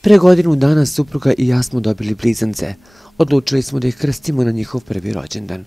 Pre godinu dana supruga i ja smo dobili blizance. Odlučili smo da ih krstimo na njihov prvi rođendan.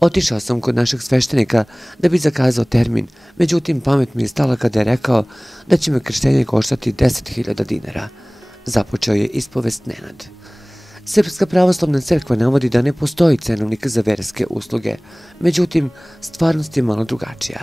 Otišao sam kod našeg sveštenika da bi zakazao termin, međutim pamet mi je stala kada je rekao da će me krštenje koštati 10.000 dinara. Započeo je ispovest Nenad. Srpska pravoslavna crkva navodi da ne postoji cenovnik za verske usluge, međutim, stvarnost je malo drugačija.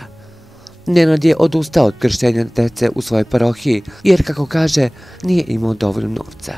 Nenad je odustao od krštenja dece u svojoj parohiji, jer, kako kaže, nije imao dovoljno novca.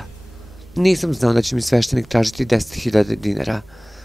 Nisam znao da će mi sveštenik tražiti 10.000 dinara.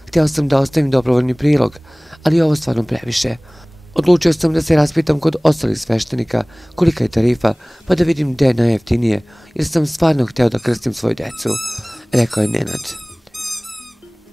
Htio sam da ostavim dobrovoljni prilog, ali ovo stvarno previše. Odlučio sam da se raspitam kod ostalih sveštenika kolika je tarifa, pa da vidim gde je najjeftinije, jer sam stvarno htio da krstim svoju decu, rekao je Nenad.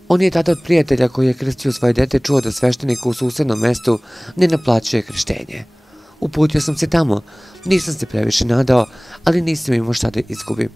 On je tada od prijatelja koji je krstio svoje dete čuo da sveštenik u susednom mestu ne naplaćuje krštenje. Uputio sam se tamo, nisam se previše nadao, ali nisam imao šta da izgubim.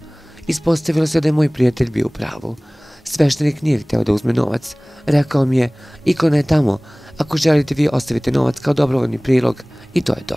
Ispostavilo se da je moj prijatelj bio u pravu. Sveštenik nije hteo da uzme novac. Rekao mi je, ikona je tamo, ako želite vi ostavite novac kao dobrovoljni prilog i to je to,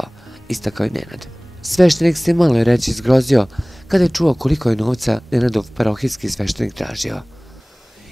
istakao je Nenad. Sveštenik se malo je reći zgrozio kada je čuo koliko je novca Nenadov parohijski sveštenik tražio.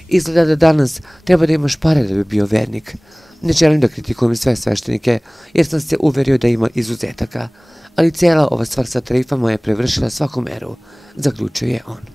Izgleda da danas treba da imaš pare da bi bio vernik. Ne želim da kritikujem sve sveštenike jer sam se uverio da ima izuzetaka, ali cijela ova stvar sa tarifama je prevršila svaku meru, zaključuje on.